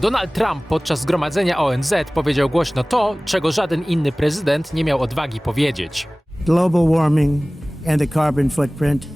Donald Trump podczas zgromadzenia ONZ powiedział głośno to, czego żaden inny prezydent nie miał odwagi powiedzieć. global warming and the carbon footprint.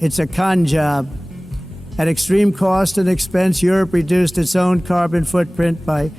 It's a con job. At extreme cost and expense, Europe reduced its own carbon footprint by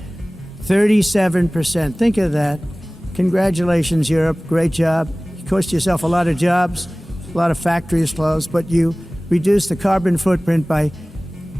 37%. Think of that. Congratulations, Europe. Great job. You cost yourself a lot of jobs, a lot of factories closed, but you reduced the carbon footprint by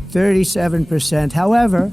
37%. However,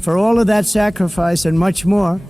for all of that sacrifice and much more,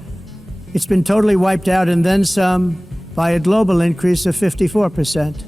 it's been totally wiped out and then some by a global increase of 54%.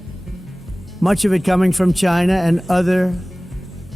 Much of it coming from China and other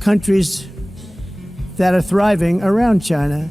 countries that are thriving around China,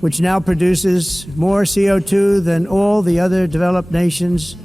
which now produces more CO2 than all the other developed nations.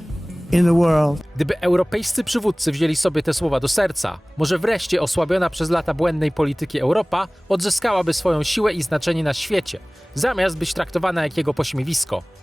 Gdyby europejscy przywódcy wzięli sobie te słowa do serca, może wreszcie osłabiona przez lata błędnej polityki Europa odzyskałaby swoją siłę i znaczenie na świecie, zamiast być traktowana jak jego pośmiewisko.